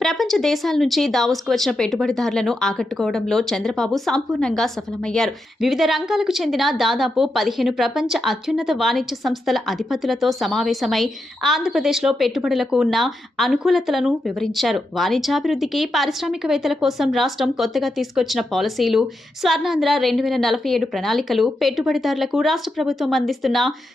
ప్రపంచ దేశాల నుంచి దావోస్కు వచ్చిన పెట్టుబడిదారులను ఆకట్టుకోవడంలో చంద్రబాబు సంపూర్ణంగా సఫలమయ్యారు. వివిధ రంగాలకు చెందిన దాదాపు పదిహేను ప్రపంచ అత్యున్నత వాణిజ్య సంస్థల అధిపతులతో సమావేశమై ఆంధ్రప్రదేశ్లో పెట్టుబడులకు ఉన్న అనుకూలతలను వివరించారు. వాణిజ్యాభివృద్ధికి పారిశ్రామికవేత్తల కోసం రాష్ట్రం కొత్తగా తీసుకొచ్చిన పాలసీలు స్వర్ణాంధ్ర రెండు వేల నలభై ఏడు ప్రణాళికలు పెట్టుబడిదారులకు రాష్ట్ర ప్రభుత్వం అందిస్తున్న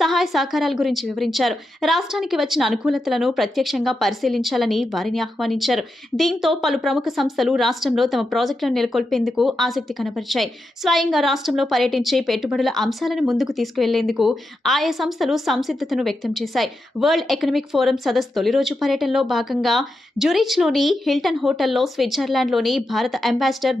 సహాయ సహకారాల గురించి వివరించారు. రాష్ట్రానికి వచ్చిన అనుకూలతలను ప్రత్యక్షంగా పరిశీలించాలని వారిని ఆహ్వానించారు. దీంతో పలు ప్రముఖ సంస్థలు రాష్ట్రంలో తమ ప్రాజెక్టులను నెలకొల్పేందుకు ఆసక్తి కనబరిచాయి స్వయంగా రాష్ట్రంలో పర్యటించి పెట్టుబడుల అంశాలను ముందుకు తీసుకువెళ్ళేందుకు ఆయా సంస్థలు సంసిద్ధతను వ్యక్తం చేశాయి. వరల్డ్ ఎకనామిక్ ఫోరం సదస్సు తొలి రోజు పర్యటనలో భాగంగా జురిచ్లోని హిల్టన్ హోటల్లో స్విట్జర్లాండ్లోని భారత అంబాసిడర్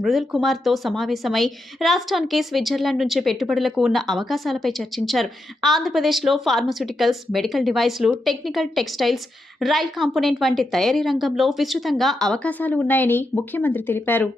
మృదుల్ కుమార్తో సమావేశమై రాష్ట్రానికి స్విట్జర్లాండ్ నుంచి పెట్టుబడులకు ఉన్న అవకాశాలపై చర్చించారు. ఆంధ్రప్రదేశ్లో ఫార్మస్యూటికల్స్ మెడికల్ డివైస్లు టెక్నికల్ టెక్స్టైల్స్ రైల్ కాంపోనెంట్ వంటి తయారీ రంగంలో విస్తృతంగా అవకాశాలు ఉన్నాయని ముఖ్యమంత్రి తెలిపారు.